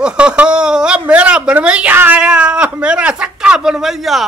ਓਹ ਮੇਰਾ ਬਣਵਈਆ ਆਇਆ ਮੇਰਾ ਸੱਕਾ ਬਣਵਈਆ।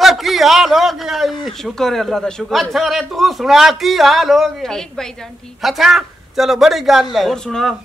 ਓ ਕੀ ਹਾਲ ਹੋ ਗਿਆ ਈ? ਸ਼ੁਕਰ ਹੈ ਅੱਲਾ ਦਾ ਸ਼ੁਕਰ ਹੈ। ਅੱਛਾ ਰੇ ਤੂੰ ਸੁਣਾ ਕੀ ਹਾਲ ਹੋ ਗਿਆ? ਠੀਕ ਭਾਈਜਾਨ ਠੀਕ। ਅੱਛਾ ਚਲੋ ਬੜੀ ਗੱਲ ਹੈ। ਹੋਰ ਸੁਣਾ।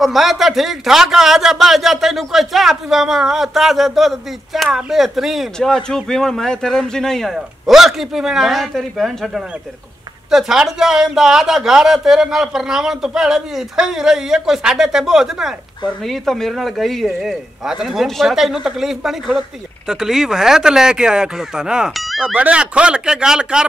ਉਹ ਮੈਂ ਤਾਂ ਠੀਕ ਠਾਕ ਆ ਜਾ ਬਹਿ ਜਾ ਤੈਨੂੰ ਕੋਈ ਚਾਹ ਪੀਵਾਵਾਂ ਤਾਜ਼ੇ ਦੁੱਧ ਦੀ ਚਾਹ ਬਿਹਤਰੀਨ। ਚਾਹ ਚੂ ਪੀਵਣ ਮੈਂ ਤੇਰੇ ਮਸੀ ਨਹੀਂ ਆਇਆ। ਹੋਰ ਕੀ ਪੀਵਣਾ ਮੈਂ ਤੇਰੀ ਭੈਣ ਛੱਡਣ ਆਇਆ ਤੇਰੇ ਕੋਲ। ਤੇ ਛੱਡ ਜਾ ਇਹਦਾ ਆਦਾ ਘਰ ਹੈ ਤੇਰੇ ਨਾਲ ਪਰਨਾਵਣ ਤੋਂ ਪਹਿਲੇ ਵੀ ਇੱਥੇ ਹੀ ਰਹੀ ਹੈ ਕੋਈ ਸਾਡੇ ਤੇ ਬੋਝ ਨਾ ਹੈ। ਪਰਨੀਤ ਤਾਂ ਮੇਰੇ ਨਾਲ ਗਈ ਏ। ਆ ਤਾਂ ਹੁਣ ਕੋਈ ਤੈਨੂੰ ਤਕਲੀਫ ਬਣੀ ਖਲੋਤੀ? ਹੈ ਤਕਲੀਫ ਹੈ ਤਾਂ ਲੈ ਕੇ ਆਇਆ ਖਲੋਤਾ ਨਾ। ਉਹ ਬੜਿਆ ਖੋਲ ਕੇ ਗੱਲ ਕਰ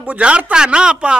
ਬੁਝਾਰਤਾ ਨਾ ਪਾ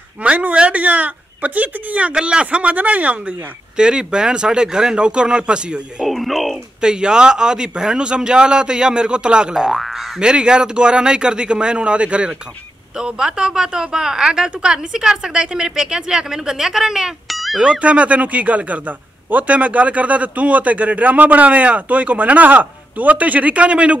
ਮੈਨੂੰ ਇਹੜੀਆਂ ਪਚੀਤਗੀਆਂ ਗੱਲਾਂ ਸਮਝ ਨਹੀਂ ਆਉਂਦੀਆਂ। ਤੇਰੀ ਭੈਣ ਸਾਡੇ ਘਰੇ ਨੌਕਰ ਨਾਲ ਫਸੀ ਹੋਈ ਹੈ ਓ ਨੋ ਤੇ ਜਾਂ ਆਦੀ ਭੈਣ ਨੂੰ ਸਮਝਾ ਲਾ ਤੇ ਜਾਂ ਮੇਰੇ ਕੋ ਤਲਾਕ ਲੈ ਲੈ। ਮੇਰੀ ਗੈਰਤ ਗੁਆਰਾ ਨਹੀਂ ਕਰਦੀ ਕਿ ਮੈਂ ਇਹਨੂੰ ਆਦੇ ਘਰੇ ਰੱਖਾਂ। ਤੋਬਾ ਤੋਬਾ ਤੋਬਾ। ਆ ਗੱਲ ਤੂੰ ਕਰ ਨਹੀਂ ਸੀ ਕਰ ਸਕਦਾ ਇੱਥੇ ਮੇਰੇ ਪੇਕਿਆਂ 'ਚ ਲਿਆ ਕੇ ਮੈਨੂੰ ਗੰਦਿਆਂ ਕਰਨ ਡਿਆ। ਓਏ ਉੱਥੇ ਮੈਂ ਤੈਨੂੰ ਕੀ ਗੱਲ ਕਰਦਾ? ਉੱਥੇ ਮੈਂ ਗੱਲ ਕਰਦਾ ਤੇ ਤੂੰ ਉੱਥੇ ਘਰੇ ਡਰਾਮਾ ਬਣਾਵੇਂ ਆ। ਤੂੰ ਹੀ ਕੋ ਮੰਨਣਾ ਹਾ? ਤੂੰ ਉੱਥੇ ਸ਼ਰੀਕਾਂ 'ਚ ਮੈਨੂੰ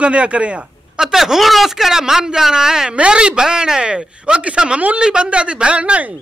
ਗੰਦਿਆ ਕਰੇ ਆ। ਅਤੇ ਹੁਣ ਉਸ ਕਿਹੜਾ ਮੰਨ ਜਾਣਾ ਹੈ? ਮੇਰੀ ਭੈਣ ਹੈ। ਉਹ ਕਿਸੇ ਮਾਮੂਲੀ ਬੰਦੇ ਦੀ ਭੈਣ ਨਹੀਂ।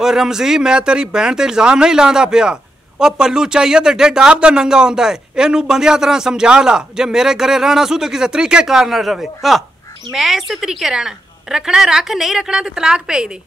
ਓਏ ਰਮਜ਼ੀ ਮੈਂ ਤੇਰੀ ਭੈਣ ਤੇ ਇਲਜ਼ਾਮ ਨਹੀਂ ਲਾਉਂਦਾ ਪਿਆ। ਉਹ ਪੱਲੂ ਚਾਹੀਏ ਤੇ ਡੇਢ ਆਪ ਦਾ ਨੰਗਾ ਹੁੰਦਾ ਹੈ। ਇਹਨੂੰ ਬੰਦਿਆ ਤਰ੍ਹਾਂ ਸਮਝਾ ਲਾ ਜੇ ਮੇਰੇ ਘਰੇ ਰਹਿਣਾ ਸੂ ਤੇ ਕਿਸੇ ਤਰੀਕੇ ਕਾਰ ਨਾਲ ਰਵੇ। ਹਾਂ। ਮੈਂ ਇਸੇ ਤਰੀਕੇ ਰਹਿਣਾ। ਰੱਖਣਾ ਰੱਖ ਨਹੀਂ ਰੱਖਣਾ ਤੇ ਤਲਾਕ ਭੇਜ ਦੇ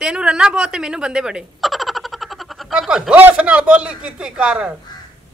ਤੈਨੂੰ ਰੰਨਾ ਬਹੁਤ ਤੇ ਮੈਨੂੰ ਬੰਦੇ ਬੜੇ। ਕੋਈ ਹੋਸ਼ ਨਾਲ ਬੋਲੀ ਕੀਤੀ ਕਰ।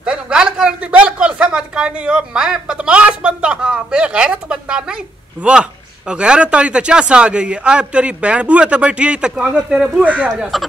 ਤੈਨੂੰ ਗੱਲ ਕਰਨ ਦੀ ਬਿਲਕੁਲ ਸਮਝ ਕਾਈ ਨਹੀਂ। ਉਹ ਮੈਂ ਬਦਮਾਸ਼ ਬੰਦਾ ਹਾਂ ਬੇਗੈਰਤ ਬੰਦਾ ਨਹੀਂ। ਵਾਹ ਉਹ ਗੈਰਤ ਵਾਲੀ ਤਾਂ ਚਾਸ ਆ ਗਈ ਹੈ ਆਪ ਤੇਰੀ ਭੈਣ ਬੂਹੇ ਤੇ ਬੈਠੀ ਹੈ ਤੇ ਕਾਗਜ਼ ਤੇਰੇ ਬੂਹੇ ਤੇ ਆ ਜਾਸੀ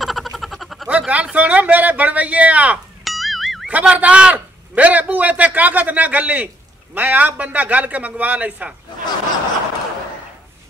ਓਏ ਗੱਲ ਸੁਣ ਮੇਰੇ ਬਣਵਈਏ ਆ। ਖਬਰਦਾਰ ਮੇਰੇ ਬੂਹੇ ਤੇ ਕਾਗਜ਼ ਨਾ ਗੱਲੀ ਮੈਂ ਆਪ ਬੰਦਾ ਗੱਲ ਕੇ ਮੰਗਵਾ ਲੈਸਾ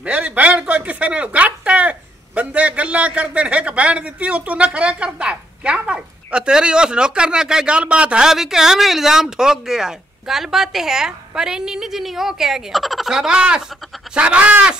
ਮੇਰੀ ਭੈਣ ਕੋਈ ਕਿਸੇ ਨਾਲ ਹੈ। ਬੰਦੇ ਗੱਲਾਂ ਕਰਦੇ ਨੇ ਇੱਕ ਭੈਣ ਦਿੱਤੀ ਉਹ ਤੂੰ ਨਖਰੇ ਕਰਦਾ। ਕਿਆ ਭਾਈ ਆ ਤੇਰੀ ਉਸ ਨੌਕਰ ਨਾਲ ਕੋਈ ਗੱਲਬਾਤ ਹੈ ਵੀ ਕਿ ਐਵੇਂ ਇਲਜ਼ਾਮ ਠੋਕ ਗਿਆ ਹੈ? ਗੱਲਬਾਤ ਤੇ ਹੈ ਪਰ ਇੰਨੀ ਨਹੀਂ ਜਿੰਨੀ ਉਹ ਕਹਿ ਗਿਆ। ਸ਼ਾਬਾਸ਼ ਸ਼ਾਬਾਸ਼!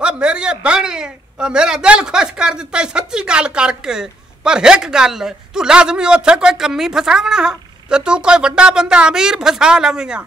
ਉਹ ਮੇਰੀ ਇਹ ਬਾਣੀ ਹੈ ਉਹ ਮੇਰਾ ਦਿਲ ਖੁਸ਼ ਕਰ ਦਿੱਤਾ ਸੱਚੀ ਗੱਲ ਕਰਕੇ। ਪਰ ਇੱਕ ਗੱਲ ਹੈ ਤੂੰ ਲਾਜ਼ਮੀ ਉੱਥੇ ਕੋਈ ਕੰਮੀ ਫਸਾਵਣਾ ਹੈ? ਤੇ ਤੂੰ ਕੋਈ ਵੱਡਾ ਬੰਦਾ ਅਮੀਰ ਫਸਾ ਲਵੇਂਗਾ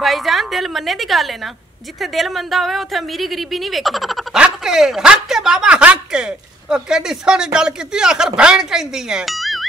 ਭਾਈਜਾਨ ਦਿਲ ਮੰਨੇ ਦੀ ਗੱਲ ਹੈ ਨਾ। ਜਿੱਥੇ ਦਿਲ ਮੰਦਾ ਹੋਵੇ, ਉੱਥੇ ਅਮੀਰੀ ਗਰੀਬੀ ਨਹੀਂ ਵੇਖੀਦੀ ਹੱਕ ਹੈ ਹੱਕ ਹੈ ਬਾਬਾ, ਹੱਕ। ਹੈ ਉਹ ਕਿੱਡੀ ਸੋਹਣੀ ਗੱਲ ਕੀਤੀ, ਆਖਰ ਭੈਣ ਕਹਿੰਦੀ ਹੈ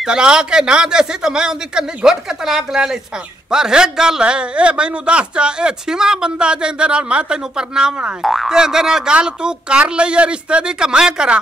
ਤਲਾਕ ਹੈ ਨਾ ਦੇਸੀ ਤਾਂ ਮੈਂ ਉਹਦੀ ਕੰਨੀ ਘੁੱਟ ਕੇ ਤਲਾਕ ਲੈ ਲੈਸਾਂ ਪਰ ਇੱਕ ਗੱਲ ਹੈ ਇਹ ਮੈਨੂੰ ਦੱਸ ਚਾ ਇਹ ਛੀਵਾਂ ਬੰਦਾ ਜਿਹਦੇ ਨਾਲ ਮੈਂ ਤੈਨੂੰ ਪਰਨਾਵਣਾ ਹੈ ਤੇ ਇਹਦੇ ਨਾਲ ਗੱਲ ਤੂੰ ਕਰ ਲਈ ਹੈ ਰਿਸ਼ਤੇ ਦੀ ਕਿ ਮੈਂ ਕਰਾਂ?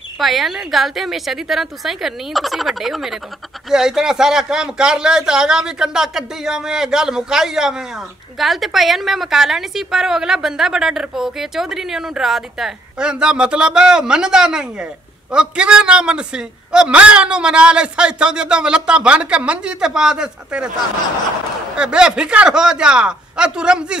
ਭਾਈਆਨ ਗੱਲ ਤੇ ਹਮੇਸ਼ਾ ਦੀ ਤਰ੍ਹਾਂ ਤੁਸੀਂ ਹੀ ਕਰਨੀ ਤੁਸੀਂ ਵੱਡੇ ਹੋ ਮੇਰੇ ਤੋਂ। ਜੇ ਇਤਨਾ ਸਾਰਾ ਕੰਮ ਕਰ ਲਿਆ ਤਾਂ ਹੈਗਾ ਵੀ ਕੰਡਾ ਕੱਢੀ ਜਾਵੇਂ ਗੱਲ ਮੁਕਾਈ ਜਾਵੇਂ ਆ। ਗੱਲ ਤੇ ਭਾਈਆਨ ਮੈਂ ਮਕਾ ਲੈਣੀ ਸੀ ਪਰ ਉਹ ਅਗਲਾ ਬੰਦਾ ਬੜਾ ਡਰਪੋਕ ਹੈ ਚੌਧਰੀ ਨੇ ਉਹਨੂੰ ਡਰਾ ਦਿੱਤਾ ਹੈ। ਇਹਦਾ ਮਤਲਬ ਹੈ ਉਹ ਮੰਨਦਾ ਨਹੀਂ ਹੈ। ਉਹ ਕਿਵੇਂ ਨਾ ਮੰਨਸੀ ਉਹ ਮੈਂ ਉਹਨੂੰ ਮਨਾ ਲੈ ਇੱਥੋਂ ਦੀ ਉਦੋਂ ਲੱਤਾਂ ਬੰਨ ਕੇ ਮੰਜੀ ਤੇ ਪਾ ਦੇ ਸ- ਤੇਰੇ ਸਾਹਮਣੇ। ਇਹ ਬੇਫਿਕਰ ਹੋ ਜਾ ਆ ਤੂੰ ਰਮਜ਼ੀ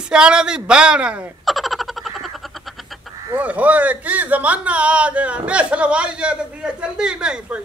ਸਿਆਣੇ ਦੀ ਭੈਣ ਹੈ। ਓਏ ਹੋਏ ਕੀ ਜ਼ਮਾਨਾ ਆ ਗਿਆ? ਨਸਲ ਵਾਈ ਜੇ ਤੇ ਦੀਏ ਜਲਦੀ ਨਹੀਂ ਪਈ।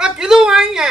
ਆ ਕਿਦੋਂ ਆਈ ਹੈ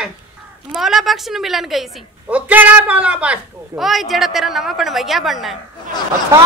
ਮੌਲਾ ਬਖਸ਼ ਨੂੰ ਮਿਲਣ ਗਈ ਸੀ। ਉਹ ਕਿਹੜਾ ਮਾਲਾ ਕੋ? ਓਏ ਜਿਹੜਾ ਤੇਰਾ ਨਵਾਂ ਪਣਵਈਆ ਬਣਨਾ ਹੈ ਅੱਛਾ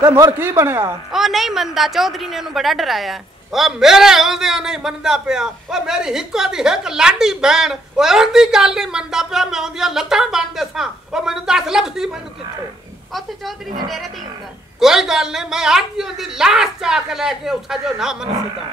ਤੇ ਮੋਰ ਕੀ ਬਣਿਆ? ਉਹ ਨਹੀਂ ਮੰਨਦਾ ਚੌਧਰੀ ਨੇ ਉਹਨੂੰ ਬੜਾ ਡਰਾਇਆ। ਓ ਮੇਰੇ ਆਉਂਦਿਆਂ ਨਹੀਂ ਮੰਨਦਾ ਪਿਆ। ਓ ਮੇਰੀ ਹਿੱਕੋ ਦੀ ਇੱਕ ਲਾਡੀ ਭੈਣ ਓਏ ਉਹਦੀ ਗੱਲ ਨਹੀਂ ਮੰਨਦਾ ਪਿਆ। ਮੈਂ ਉਹਦੀਆਂ ਲੱਤਾਂ ਬੰਨਦੇ ਸਾਂ ਓ ਮੈਨੂੰ ਦੱਸ ਲੱਭਦੀ ਮੈਨੂੰ ਕਿੱਥੇ? ਉੱਥੇ ਚੌਧਰੀ ਦੇ ਡੇਰੇ ਗੱਲ ਨਹੀਂ ਮੈਂ ਅੱਜ ਹੀ ਉਹਦੀ ਲਾਸ਼ ਚਾ ਕੇ ਲੈ ਕੇ ਉੱਠਾ ਜੋ ਨਾ ਮਨ ਸਿੱਧਾ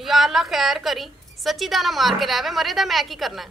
ਯਾ ਅੱਲਾ ਖੈਰ ਕਰੀ ਸੱਚੀ ਦਾ ਨਾ ਮਾਰ ਕੇ ਲੈਵੇ ਮਰੇ ਦਾ ਮੈਂ ਕੀ ਕਰਨਾ?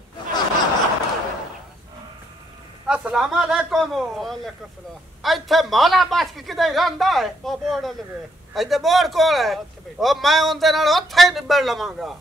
ਅਸਲਾਮ ਅਲੈਕੁਮ। ਵਾਲੇਕੁਮ ਸਲਾਮ। ਇੱਥੇ ਮੌਲਾ ਬਾਸ਼ਕ ਕਿਤੇ ਰਹਿੰਦਾ ਹੈ? ਉਹ ਬੋੜ ਲਵੇ ਇੱਥੇ ਬੋੜ ਕੋਲ ਹੈ। ਉਹ ਮੈਂ ਉਹਦੇ ਨਾਲ ਉੱਥੇ ਹੀ ਨਿਬੜ ਲਵਾਂਗਾ।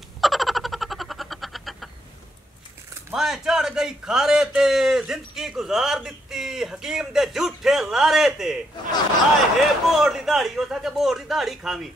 ਮੈਂ ਚੜ ਗਈ ਖਾਰੇ ਤੇ ਜ਼ਿੰਦਗੀ ਗੁਜ਼ਾਰ ਦਿੱਤੀ ਹਕੀਮ ਦੇ ਝੂਠੇ ਲਾਰੇ ਤੇ ਹਾਏ ਹੇ ਬੋੜ ਦੀ ਦਾੜੀ ਉਹ ਸਕੇ ਬੋੜ ਦੀ ਦਾੜੀ ਖਾਵੀ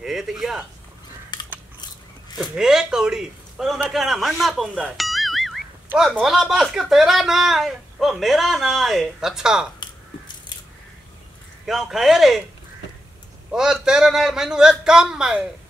ਇਹ ਤੇ ਯਾ ਹੇ ਕੌੜੀ ਪਰ ਉਹਦਾ ਕਹਿਣਾ ਮੰਨਣਾ ਪਉਂਦਾ ਹੈ ਓਏ ਮੌਲਾ ਬਾਸ਼ਕ ਤੇਰਾ ਨਾਂ ਹੈ ਉਹ ਮੇਰਾ ਨਾਂ ਹੈ ਅੱਛਾ ਕਿਉਂ ਖਾਏ ਰੇ ਓ ਤੇਰੇ ਨਾਲ ਮੈਨੂੰ ਇੱਕ ਕੰਮ ਹੈ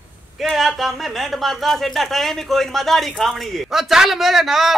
ਕਿਹੜਾ ਕੰਮ ਹੈ ਮੈਂਡ ਮਰਦਾ ਸੇਡਾ ਟਾਈਮ ਹੀ ਕੋਈ ਨੀ ਦਾੜੀ ਖਾਵਣੀ ਏ। ਓ ਚੱਲ ਮੇਰੇ ਨਾਲ।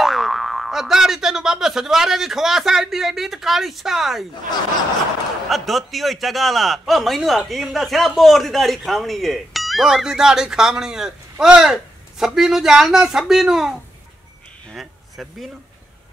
ਓ ਦਾੜੀ ਤੈਨੂੰ ਬਾਬੇ ਸਜਵਾਰੇ ਦੀ ਖਵਾਸਾ ਐਡੀ ਐਡੀ ਤੇ ਕਾਲੀ ਛਾਈ। ਆ ਧੋਤੀ ਹੋਈ ਚਗਾਲਾ ਉਹ ਮੈਨੂੰ ਹਕੀਮ ਦੱਸਿਆ ਬੋੜ ਦੀ ਦਾੜੀ ਖਾਵਣੀ ਏ। ਬੋਰ ਦੀ ਦਾੜੀ ਖਾਵਣੀ ਹੈ ਓਏ ਸੱਬੀ ਨੂੰ ਜਾਣਨਾ ਸੱਬੀ ਨੂੰ? ਹੈ ਸੱਬੀ ਨੂੰ?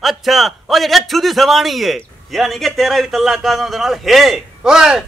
ਅੱਛਾ ਉਹ ਜਿਹੜੀ ਅੱਛੂ ਦੀ ਸਵਾਣੀ ਏ। ਯਾਨੀ ਕਿ ਤੇਰਾ ਵੀ ਤੱਲਾ ਕਾਦੋਂ ਦੇ ਨਾਲ? ਹੈ। ਓਏ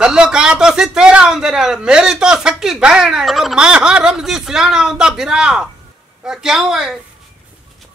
ਤਲੁਕਾਤ ਤੋਂ ਸੀ ਤੇਰਾ ਹੁੰਦੇ ਨਾਲ ਮੇਰੀ ਤਾਂ ਸੱਕੀ ਭੈਣ ਹੈ ਉਹ ਮੈਂ ਹਾਂ ਰਮਜੀ ਸਿਆਣਾ ਹੁੰਦਾ ਫਿਰਾ ਕਿਉਂ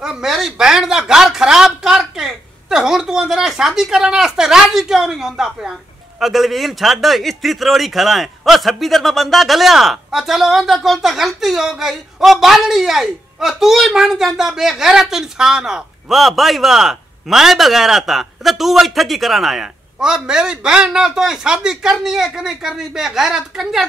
ਉਹ ਮੇਰੀ ਭੈਣ ਦਾ ਘਰ ਖਰਾਬ ਕਰਕੇ ਤੇ ਹੁਣ ਤੂੰ ਅੰਦਰ ਸ਼ਾਦੀ ਕਰਨ ਵਾਸਤੇ ਰਾਜੀ ਕਿਉਂ ਨਹੀਂ ਹੁੰਦਾ ਪਿਆ? ਅਗਲਵੀਨ ਛੱਡ ਇਸਤਰੀ ਤਰੋੜੀ ਖੜਾ ਹੈ। ਉਹ ਸੱਬੀ ਦਰ ਮੈਂ ਬੰਦਾ ਗਲਿਆ। ਆ ਚਲੋ ਉਹਦੇ ਕੋਲ ਤਾਂ ਗਲਤੀ ਹੋ ਗਈ ਉਹ ਬਾਲਣੀ ਆਈ। ਉਹ ਤੂੰ ਹੀ ਮੰਨ ਜਾਂਦਾ ਬੇਗੈਰਤ ਇਨਸਾਨ ਆ। ਵਾਹ ਬਾਈ ਵਾਹ ਮੈਂ ਬਗੈਰਾ ਤਾਂ ਤੇ ਤੂੰ ਇੱਥੇ ਕੀ ਕਰਨ ਆਇਆ? ਉਹ ਮੇਰੀ ਭੈਣ ਨਾਲ ਤੋਂ ਸ਼ਾਦੀ ਕਰਨੀ ਹੈ ਕਿ ਨਹੀਂ ਕਰਨੀ ਬੇਗੈਰਤ ਕੰਜਰ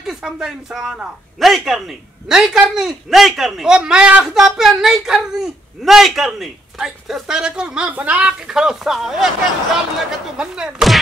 ਕਿਸਮ ਦਾ ਇਨਸਾਨ ਆ ਨਹੀਂ ਕਰਨੀ ਨਹੀਂ ਕਰਨੀ ਨਹੀਂ ਕਰਨੀ ਉਹ ਮੈਂ ਆਖਦਾ ਪਿਆ ਨਹੀਂ ਕਰਨੀ ਨਹੀਂ ਕਰਨੀ ਇੱਥੇ ਤੇਰੇ ਕੋਲ ਮੈਂ ਬਣਾ ਕੇ ਖੜੋਸਾ ਇਹ ਕਿਹੜੀ ਗੱਲ ਹੈ ਕਿ ਤੂੰ ਮੰਨੇ ਨਾ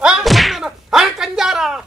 ਹਾਂ ਮੰਨੇ ਨਾ ਹਾਂ ਕੰਜਾਰਾ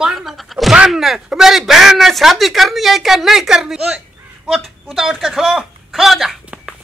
ਬੰਨ ਬੰਨ ਮੇਰੀ ਭੈਣ ਨਾਲ ਸ਼ਾਦੀ ਕਰਨੀ ਹੈ ਕਿ ਨਹੀਂ ਕਰਨੀ ਓਏ ਉੱਠ ਉਤਾ ਉੱਠ ਕੇ ਖਲੋ ਖਲੋ ਜਾ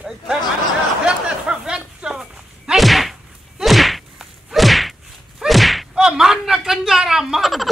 ਇੱਥੇ ਮੈਂ ਸਿਰ ਤੇ ਸਵੇਚ ਓ ਮੰਨ ਕੰਜਾਰਾ ਮੰਨ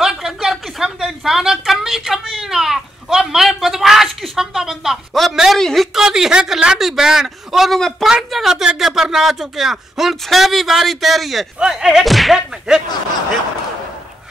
ਓ ਕੰਜਰ ਕਿਸਮ ਦੇ ਇਨਸਾਨ ਹੈ ਕਮੀ ਕਮੀ ਨਾ। ਓ ਮੈਂ ਬਦਮਾਸ਼ ਕਿਸਮ ਦਾ ਬੰਦਾ। ਓ ਮੇਰੀ ਹਿੱਕੋ ਦੀ ਇੱਕ ਲਾਡੀ ਭੈਣ ਉਹਨੂੰ ਮੈਂ ਪੰਜ ਜਗ੍ਹਾ ਤੇ ਅੱਗੇ ਪਰਨਾ ਚੁੱਕਿਆ। ਹੁਣ ਛੇਵੀਂ ਵਾਰੀ ਤੇਰੀ ਹੈ ਓਏ ਇੱਕ ਇੱਕ ਮਿੰਟ।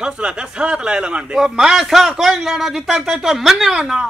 ਹੌਸਲਾ ਕਰ ਸਾਥ ਲੈ ਲਵਣ ਦੇ। ਓ ਮੈਂ ਸਾ ਕੋਈ ਨੀ ਲੈਣਾ ਜਿੱਤਾਂ ਤੇ ਤੂੰ ਮੰਨਿਓ ਨਾ।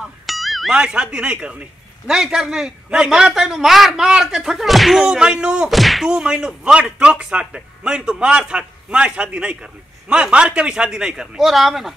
ਮੈਂ ਸ਼ਾਦੀ ਨਹੀਂ ਕਰਨੀ। ਨਹੀਂ ਕਰਨੀ। ਨਹੀਂ ਮੈਂ ਤੈਨੂੰ ਮਾਰ ਮਾਰ ਕੇ ਥਕੜਾ ਤੂੰ ਮੈਨੂੰ ਤੂੰ ਮੈਨੂੰ ਵੜ ਟੋਕ ਸੱਟ। ਮੈਨੂੰ ਤੂੰ ਮਾਰ ਸੱਟ। ਮੈਂ ਸ਼ਾਦੀ ਨਹੀਂ ਕਰਨੀ। ਮੈਂ ਮਾਰ ਕੇ ਵੀ ਸ਼ਾਦੀ ਨਹੀਂ ਕਰਨੀ। ਉਹ ਰਾਮ ਨਾ।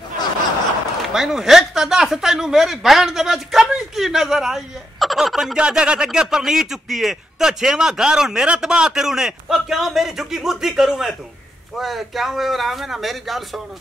ਮੈਨੂੰ ਇੱਕ ਤਾਂ ਦੱਸ ਤੈਨੂੰ ਮੇਰੀ ਭੈਣ ਦੇ ਵਿੱਚ ਕਮੀ ਕੀ ਨਜ਼ਰ ਆਈ ਹੈ? ਉਹ ਪੰਜਾ ਜਗ੍ਹਾ ਤੇ ਅੱਗੇ ਪਰਨੀ ਚੁੱਕੀ ਏ ਤਾਂ ਛੇਵਾਂ ਘਰ ਹੁਣ ਮੇਰਾ ਤਬਾਹ ਕਰੂ ਨੇ। ਉਹ ਕਿਉਂ ਮੇਰੀ ਝੁੱਗੀ ਮੁੱਧੀ ਕਰੂ ਮੈਂ ਤੂੰ? ਓਏ ਕਿਉਂ ਓਏ ਰਾਮ ਨਾ ਮੇਰੀ ਗੱਲ ਸੁਣ।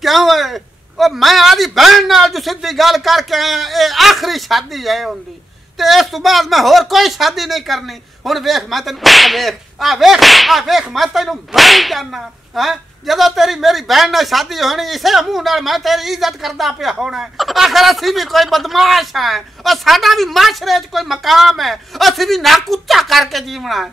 ਕਿਉਂ ਓਏ? ਉਹ ਮੈਂ ਆਦੀ ਭੈਣ ਨਾਲ ਜੋ ਸਿੱਧੀ ਗੱਲ ਕਰਕੇ ਆਇਆ ਇਹ ਆਖਰੀ ਸ਼ਾਦੀ ਹੈ ਹੁੰਦੀ ਤੇ ਇਸ ਤੋਂ ਬਾਅਦ ਮੈਂ ਹੋਰ ਕੋਈ ਸ਼ਾਦੀ ਨਹੀਂ ਕਰਨੀ। ਹੁਣ ਵੇਖ ਮੈਂ ਤੈਨੂੰ ਆ ਵੇਖ ਆ ਵੇਖ ਆ ਵੇਖ ਮੈਂ ਤੈਨੂੰ ਮਾਰੀ ਜਾਨਾ ਹੈ? ਜਦੋਂ ਤੇਰੀ ਮੇਰੀ ਭੈਣ ਨਾਲ ਸ਼ਾਦੀ ਹੋਣੀ ਇਸੇ ਮੂੰਹ ਨਾਲ ਮੈਂ ਤੇਰੀ ਇੱਜ਼ਤ ਕਰਦਾ ਪਿਆ ਹੋਣਾ। ਹੈ। ਆਖਰ ਅਸੀਂ ਵੀ ਕੋਈ ਬਦਮਾਸ਼ ਹਾਂ। ਉਹ ਸਾਡਾ ਵੀ ਮਾਸ਼ਰੇ 'ਚ ਕੋਈ ਮਕਾਮ ਹੈ। ਅਸੀਂ ਵੀ ਨੱਕ ਉੱਚਾ ਕਰਕੇ ਜੀਵਣਾ ਹੈ।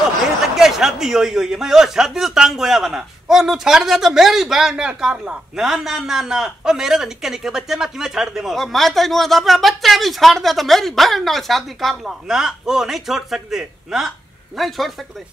ਉਹ ਮੇਰੇ ਅੱਗੇ ਸ਼ਾਦੀ ਹੋਈ ਹੋਈ ਏ ਮੈਂ ਉਹ ਸ਼ਾਦੀ ਤੋਂ ਤੰਗ ਹੋਇਆ ਵਨਾ ਉਹਨੂੰ ਛੱਡ ਦੇ ਤੇ ਮੇਰੀ ਭੈਣ ਨਾਲ ਕਰ ਲਾ। ਨਾ ਨਾ ਨਾ ਨਾ। ਉਹ ਮੇਰੇ ਤਾਂ ਨਿੱਕੇ ਨਿੱਕੇ ਬੱਚੇ ਮੈਂ ਕਿਵੇਂ ਛੱਡ ਦੇਵਾਂ ਉਹ ਮੈਂ ਤੈਨੂੰ ਆਦਾ ਪਿਆ ਬੱਚੇ ਵੀ ਛੱਡ ਦੇ ਤੇ ਮੇਰੀ ਭੈਣ ਨਾਲ ਸ਼ਾਦੀ ਕਰ ਲਾ। ਨਾ ਉਹ ਨਹੀਂ ਛੋੜ ਸਕਦੇ। ਨਾ ਨਹੀਂ ਛੋੜ ਸਕਦੇ।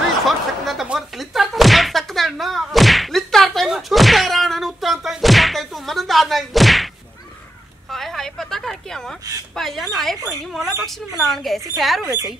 ਨਹੀਂ ਛੋੜ ਸਕਦੇ ਤਾਂ ਮੋਰ ਲਿੱਤਰ ਤਾਂ ਛੋੜ ਸਕਦੇ ਨਾ। ਲਿੱਤਰ ਤੈਨੂੰ ਛੁੱਟੇ ਰਹਿਣ ਨੂੰ ਤਾਂ ਤੈਨੂੰ ਤੇ ਤੂੰ ਮੰਨਦਾ ਨਹੀਂ। ਹਾਏ ਹਾਏ ਪਤਾ ਕਰਕੇ ਆਵਾਂ। ਭਾਈ ਜਾਨ ਆਏ ਕੋਈ ਨਹੀਂ ਮੌਲਾ ਬਖਸ਼ ਨੂੰ ਮਨਾਉਣ ਗਏ ਸੀ ਖੈਰ ਹੋਵੇ ਸਹੀ।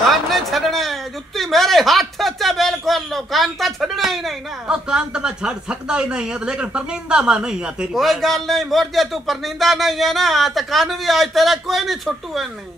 ਕੰਨ ਨਹੀਂ ਛੱਡਣੇ ਜੁੱਤੀ ਮੇਰੇ ਹੱਥ 'ਚ ਬਿਲਕੁਲ। ਲੋ ਕੰਨ ਤਾਂ ਛੱਡਣਾ ਹੀ ਨਹੀਂ ਨਾ। ਉਹ ਕਾਨ ਤਾਂ ਮੈਂ ਛੱਡ ਸਕਦਾ ਹੀ ਨਹੀਂ ਹੈ ਲੇਕਿਨ ਪਰਨਿੰਦਾ ਮੈਂ ਨਹੀਂ ਆ ਤੇਰੀ ਕੋਈ ਗੱਲ। ਨਹੀਂ ਮੋਰ ਜੇ ਤੂੰ ਪਰਨਿੰਦਾ ਨਹੀਂ ਹੈ ਨਾ ਤਾਂ ਕੰਨ ਵੀ ਅੱਜ ਤੇਰਾ ਕੋਈ ਨਹੀਂ ਛੁੱਟੂ ਨਹੀਂ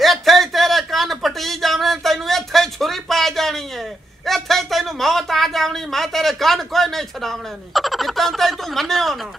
ਇੱਥੇ ਹੀ ਤੇਰੇ ਕੰਨ ਪਟੀ ਜਾਵਣੇ ਤੈਨੂੰ ਇੱਥੇ ਹੀ ਛੁਰੀ ਪੈ ਜਾਣੀ ਹੈ ਇੱਥੇ ਹੀ ਤੈਨੂੰ ਮੌਤ ਆ ਜਾਵਣੀ ਮੈਂ ਤੇਰੇ ਕੰਨ ਕੋਈ ਨਹੀਂ ਛਡਾਵਣੇ ਨਹੀਂ ਜਿੱਤਾਂ ਤੇ ਤੂੰ ਮੰਨਿਓ ਨਾ।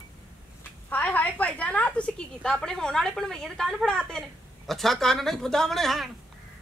ਹਾਏ ਹਾਏ ਭਾਈ ਜਾਨ ਤੁਸੀਂ ਕੀ ਕੀਤਾ? ਆਪਣੇ ਹੋਣ ਵਾਲੇ ਪਣਵਈਏ ਦੇ ਕੰਨ ਫੜਾਤੇ ਨੇ। ਅੱਛਾ ਕੰਨ ਨਹੀਂ ਫੁਦਾਵਣੇ ਹਨ।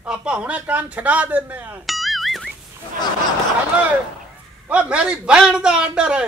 ਆਪਾਂ ਹੁਣੇ ਕੰਨ ਛਡਾ ਦਿੰਨੇ ਆ। ਹਲੋ ਉਹ ਮੇਰੀ ਭੈਣ ਦਾ ਆਰਡਰ ਹੈ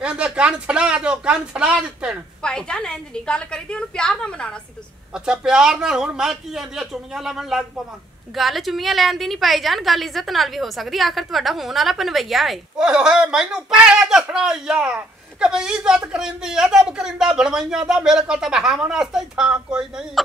ਇਹਦੇ ਕੰਨ ਛਡਾ ਦਿਓ ਕੰਨ ਛਡਾ ਦਿੱਤੇ ਨੇ। ਭਾਈ ਜਾਨ ਇੰਜ ਨਹੀਂ ਗੱਲ ਕਰੀ ਦੀ ਉਹਨੂੰ ਪਿਆਰ ਨਾਲ ਮਨਾਉਣਾ ਸੀ ਤੁਸੀਂ। ਅੱਛਾ ਪਿਆਰ ਨਾਲ ਹੁਣ ਮੈਂ ਕੀ ਆਂਦੀਆਂ ਚੁੰਮੀਆਂ ਲਾਵਣ ਲੱਗ ਪਵਾਂ। ਗੱਲ ਚੁੰਮੀਆਂ ਲੈਣ ਦੀ ਨਹੀਂ ਭਾਈ ਜਾਨ ਗੱਲ ਇੱਜ਼ਤ ਨਾਲ ਵੀ ਹੋ ਸਕਦੀ ਆਖਰ ਤੁਹਾਡਾ ਹੋਣ ਵਾਲਾ ਪਨਵਈਆ ਏ। ਓਏ ਹੋਏ ਮੈਨੂੰ ਪਹਿਲੇ ਦੱਸਣਾ ਯਾ ਕਿ ਭਈ ਇੱਜ਼ਤ ਕਰਿੰਦੀ ਅਦਬ ਕਰਿੰਦਾ ਬਣਵਾਈਆਂ ਦਾ ਮੇਰੇ ਕੋਲ ਤਾਂ ਬਹਾਵਣ ਵਾਸਤੇ ਹੀ ਥਾਂ ਕੋਈ ਨਹੀਂ।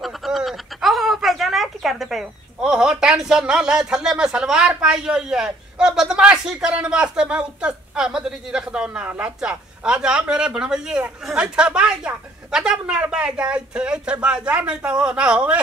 ਓਏ ਹੋਏ ਓਹੋ ਇਹ ਕੀ ਕਰਦੇ ਪਏ ਹੋ? ਓਹੋ ਟੈਨਸ਼ਨ ਨਾ ਲੈ ਥੱਲੇ ਮੈਂ ਸਲਵਾਰ ਪਾਈ ਹੋਈ ਹੈ ਉਹ ਬਦਮਾਸ਼ੀ ਕਰਨ ਵਾਸਤੇ ਮੈਂ ਉੱਤੇ ਅਹਿਮਦਰੀ ਜੀ ਰੱਖਦਾ ਹੁਨਾ ਲਾਚਾ। ਆ ਜਾ ਮੇਰੇ ਬਣਵਈਏ ਆ। ਇੱਥੇ ਬਹਿ ਜਾ। ਅਦਬ ਨਾਲ ਬਹਿ ਜਾ ਇੱਥੇ ਇੱਥੇ ਬਹਿ ਜਾ ਨਹੀਂ ਤਾਂ ਉਹ ਨਾ ਹੋਵੇ।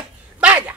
ਬਹਿ ਜਾ।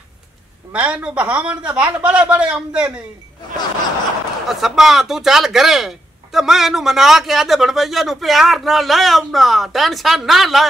ਮੈਨੂੰ ਬਹਾਵਣ ਦੇ ਵਾਲ ਬੜੇ ਬੜੇ ਆਉਂਦੇ ਨਹੀਂ ਸੱਬਾ ਤੂੰ ਚੱਲ ਘਰੇ। ਤੇ ਮੈਂ ਇਹਨੂੰ ਮਨਾ ਕੇ ਆਦੇ ਬਣਵਈਏ ਨੂੰ ਪਿਆਰ ਨਾਲ ਲੈ ਆਉਣਾ ਟੈਨਸ਼ਨ ਨਾ ਲੈ।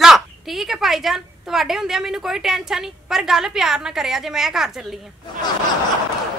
ਜਾ। ਠੀਕ ਹੈ ਭਾਈ ਜਾਨ ਤੁਹਾਡੇ ਹੁੰਦਿਆਂ ਮੈਨੂੰ ਕੋਈ ਟੈਨਸ਼ਨ ਨਹੀਂ ਪਰ ਗੱਲ ਪਿਆਰ ਨਾਲ ਕਰਿਆ ਜੇ ਮੈਂ ਘਰ ਚੱਲੀ ਆ।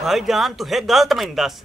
ਭਾਈ ਜਾਨ ਤੂੰ ਹੈ ਗਲਤ ਮੈਨੂੰ ਦੱਸ।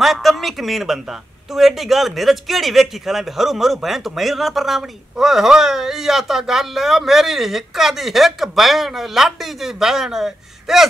ਮੈਂ ਕੰਮੀ ਕਮੀਨ ਬੰਦਾ। ਤੂੰ ਐਡੀ ਗੱਲ ਮੇਰੇ ਚ ਕਿਹੜੀ ਵੇਖੀ ਖਲਾ ਵੀ ਹਰੂ ਮਰੂ ਭੈਣ ਤੂੰ ਮੇਰੇ ਨਾਲ ਪਰਨਾਵਣੀ? ਓਏ ਹੋਏ, ਇਹ ਤਾਂ ਗੱਲ ਹੈ ਉਹ ਮੇਰੀ ਹਿੱਕਾ ਦੀ ਹਿੱਕ ਭੈਣ ਲਾਡੀ ਜੀ ਭੈਣ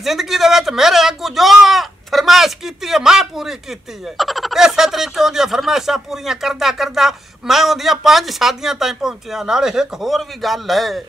ਜ਼ਿੰਦਗੀ ਦੇ ਵਿੱਚ ਮੇਰੇ ਅੱਗੂ ਜੋ ਫਰਮਾਇਸ਼ ਕੀਤੀ ਹੈ, ਮੈਂ ਪੂਰੀ ਕੀਤੀ ਹੈ। ਇਸੇ ਤਰੀਕੇ ਉਹਦੀਆਂ ਫਰਮਾਇਸ਼ਾਂ ਪੂਰੀਆਂ ਕਰਦਾ ਕਰਦਾ ਮੈਂ ਉਹਦੀਆਂ ਪੰਜ ਸ਼ਾਦੀਆਂ ਤਾਈਂ ਪਹੁੰਚਿਆ। ਨਾਲੇ ਇੱਕ ਹੋਰ ਵੀ ਗੱਲ ਹੈ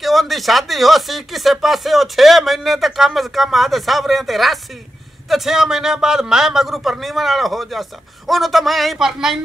ਕਿ ਉਹਦੀ ਸ਼ਾਦੀ ਹੋ ਸੀ, ਕਿਸੇ ਪਾਸੇ ਉਹ 6 ਮਹੀਨੇ ਤੇ ਕਮ ਸ ਕਮ ਆਦੇ ਸਾਵਰਿਆਂ ਤੇ ਰਾਸੀ। ਤੇ 6 ਮਹੀਨੇ ਬਾਅਦ ਮੈਂ ਮਗਰੂ ਪਰਨੀਵਣ ਵਾਲਾ ਹੋ ਜਾਸਾ ਉਹਨੂੰ ਤਾਂ ਮੈਂ ਹੀ ਪਰਨਾ ਹੀ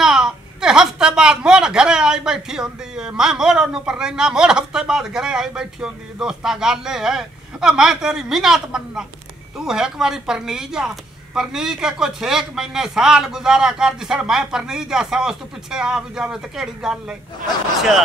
ਤੇ ਹਫ਼ਤੇ ਬਾਅਦ ਮੋੜ ਘਰੇ ਆਈ ਬੈਠੀ ਹੁੰਦੀ ਏ। ਮੈਂ ਮੋੜ ਉਹਨੂੰ ਪਰਨਾ ਮੋੜ ਹਫ਼ਤੇ ਬਾਅਦ ਘਰੇ ਆਈ ਬੈਠੀ ਹੁੰਦੀ ਏ। ਦੋਸਤਾ ਗੱਲ ਇਹ ਹੈ ਆ ਮੈਂ ਤੇਰੀ ਮਿਹਨਤ ਮੰਨਣਾ ਤੂੰ ਇੱਕ ਵਾਰੀ ਪਰਨੀ ਜਾ ਪਰਨੀ ਕੇ ਕੋ 6 ਮਹੀਨੇ, ਸਾਲ ਗੁਜ਼ਾਰਾ ਕਰ ਜਿਸਰ ਮੈਂ ਪਰਨੀ ਜਾਸਾ ਉਸ ਤੋਂ ਪਿੱਛੇ ਆ ਵੀ ਜਾਵੇ ਤੇ ਕਿਹੜੀ ਗੱਲ ਹੈ ਅੱਛਾ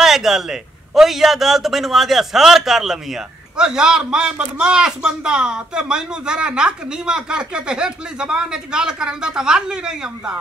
ਆਏ ਗੱਲ ਏ। ਓਏ ਯਾ ਗੱਲ ਤੂੰ ਮੈਨੂੰ ਆਦਿਆ ਸਾਰ ਕਰ ਲਵੀਆਂ ਓ ਯਾਰ ਮੈਂ ਬਦਮਾਸ਼ ਬੰਦਾ ਤੇ ਮੈਨੂੰ ਜ਼ਰਾ ਨੱਕ ਨੀਵਾ ਕਰਕੇ ਤੇ ਹੇਠਲੀ ਜ਼ਬਾਨ ਵਿੱਚ ਗੱਲ ਕਰਨ ਦਾ ਤਵੱਲ ਹੀ ਨਹੀਂ ਆਉਂਦਾ।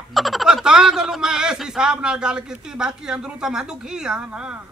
ਓ ਤਾਂ ਗਲੂ ਮੈਂ ਇਸ ਹਿਸਾਬ ਨਾਲ ਗੱਲ ਕੀਤੀ ਬਾਕੀ ਅੰਦਰੋਂ ਤਾਂ ਮੈਂ ਦੁਖੀ ਆ ਨਾ।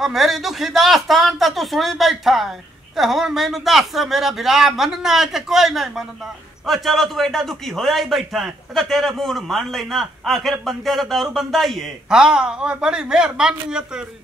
ਓ ਮੇਰੀ ਦੁਖੀ ਦਾਸਤਾਨ ਤਾਂ ਤੂੰ ਸੁਣੀ ਬੈਠਾ ਹੈ ਤੇ ਹੁਣ ਮੈਨੂੰ ਦੱਸ ਮੇਰਾ ਵਿਰਾਹ ਮੰਨਣਾ ਹੈ ਕਿ ਕੋਈ ਨਹੀਂ ਮੰਨਣਾ ਓ ਚਲੋ ਤੂੰ ਐਡਾ ਦੁਖੀ ਹੋਇਆ ਹੀ ਬੈਠਾ ਹੈ ਤੇ ਤੇਰੇ ਮੂੰਹ ਨੂੰ ਮੰਨ ਲੈਣਾ ਆਖਿਰ ਬੰਦੇ ਦਾ ਦਾਰੂ ਬੰਦਾ ਹੀ ਏ। ਹਾਂ ਓਏ ਬੜੀ ਮਿਹਰਬਾਨੀ ਹੈ ਤੇਰੀ।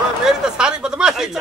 ਓਏ ਮੇਰੀ ਤਾਂ ਸਾਰੀ ਬਦਮਾਸ਼ੀ ਚ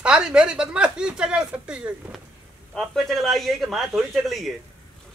ਸਾਰੀ ਮੇਰੀ ਬਦਮਾਸ਼ੀ ਚਗਲ ਸੱਟੀ ਹੈ ਆਪੇ ਚਗਲਾਈ ਏ ਕਿ ਮੈਂ ਥੋੜੀ ਚਗਲੀ ਏ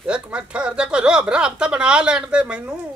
ਇੱਕ ਮਿੰਟ ਠਹਿਰ ਜਾ ਕੋਈ ਰੋਬ ਰਾਬਤਾ ਬਣਾ ਲੈਣ ਦੇ ਮੈਨੂੰ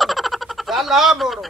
ਚੱਲ ਆ ਮੋੜੋ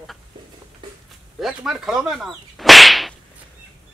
ਇੱਕ ਮਿੰਟ ਖੜੋ ਨਾ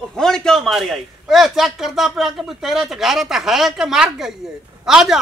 ਉਹ ਹੁਣ ਕਿਉਂ ਮਾਰਿਆ ਈ ਓਏ ਚੈੱਕ ਕਰਦਾ ਪਿਆ ਕਿ ਵੀ ਤੇਰੇ ਚ ਗੈਰਤ ਹੈ ਕਿ ਮਰ ਗਈ ਏ ਆ ਜਾ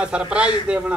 ਮੈਂ ਸਰਪ੍ਰਾਈਜ਼ ਦੇਵਣਾ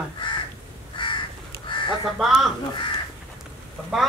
ਆ ਸੱਬਾ। ਸੱਬਾ।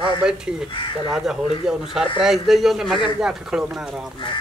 ਆ ਬੈਠੀ। ਚੱਲ ਆ ਜਾ ਹੌਲੀ ਜਾ ਉਹਨੂੰ ਸਰਪ੍ਰਾਈਜ਼ ਦੇਈਓ ਕਿ ਮਗਰ ਜਾ ਕੇ ਖੜੋ ਬਣਾ ਆਰਾਮ ਨਾਲ।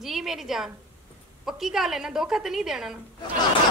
ਜੀ ਮੇਰੀ ਜਾਨ। ਪੱਕੀ ਗੱਲ ਹੈ ਨਾ ਧੋਖਾ ਤੇ ਨਹੀਂ ਦੇਣਾ ਨਾ।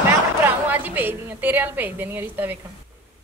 ਮੈਂ ਆਪਣੇ ਭਰਾ ਨੂੰ ਅੱਜ ਹੀ ਭੇਜਦੀ ਆ ਤੇਰੇ ਵੱਲ ਭੇਜ ਦੇਣੀ ਆ ਰਿਸ਼ਤਾ ਵੇਖਣ।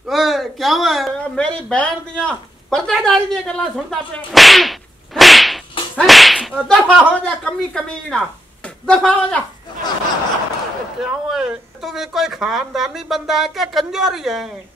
ਓਏ ਕਿਉਂ ਹੈ ਮੇਰੀ ਭੈਣ ਦੀਆਂ पर्दादारी दे गल्ला सुनदा पे। दफ़ा हो जा कमी कमीना। दफ़ा हो जा। क्यों तू भी कोई खानदानी बंदा है क्या? कंजोरी है।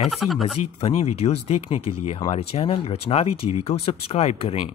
ऐसी मजीद फनी वीडियोस देखने के लिए हमारे चैनल रचनावी टीवी को सब्सक्राइब करें।